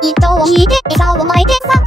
糸を引いて、餌を巻いて、魚を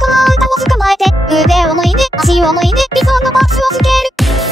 捕まえて、腕を脱いで、足を脱いで、理想のパスをつける。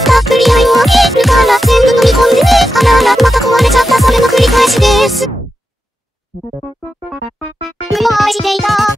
たっぷり愛をあげるから全部飲み込んでね。あらら、また壊れちゃった、それの繰り返しです。無も愛していた。あ、あ、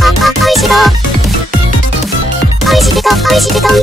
あ、あ、愛してた。愛してた、愛してた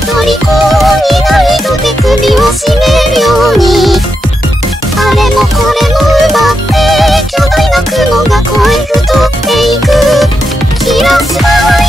足取りこになると手首を絞めるように。あれもこれも奪って巨大な雲が声太っていく。キラスバー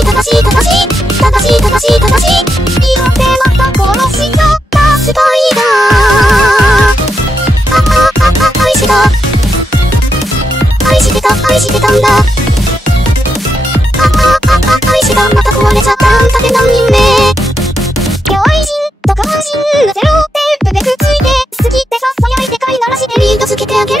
また壊れちゃった、みんたって何人と下半身のゼロテープでくっついて、好きってささやいて飼いならしてリードつけてあげる。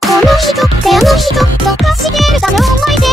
この人ってあの人、どかしてる種をまいて、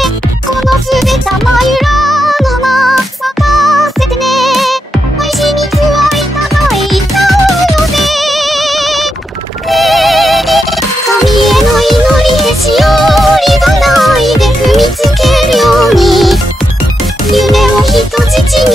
このすべたまゆ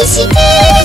して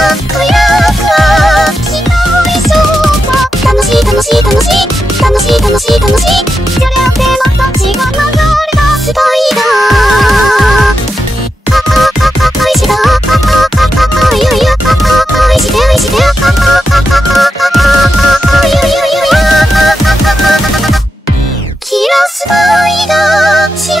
スパイダー支配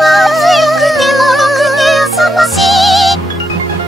は強くてもろくて浅ましい。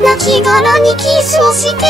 亡き殻にキスをして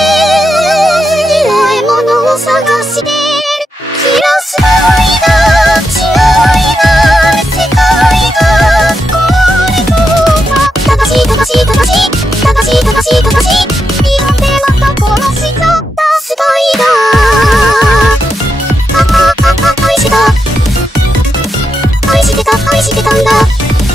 嫌い物を探してキラスパ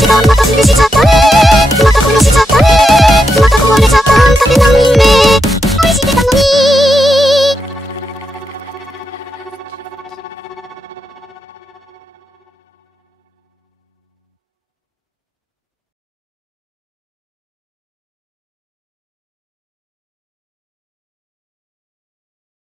私が私にしちゃった